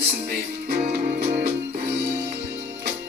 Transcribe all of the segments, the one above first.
listen, baby.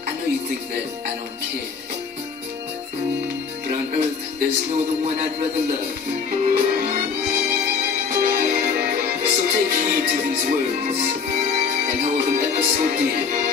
I know you think that I don't care. But on earth, there's no other one I'd rather love. So take heed to these words and hold them ever so dear.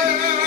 Amen.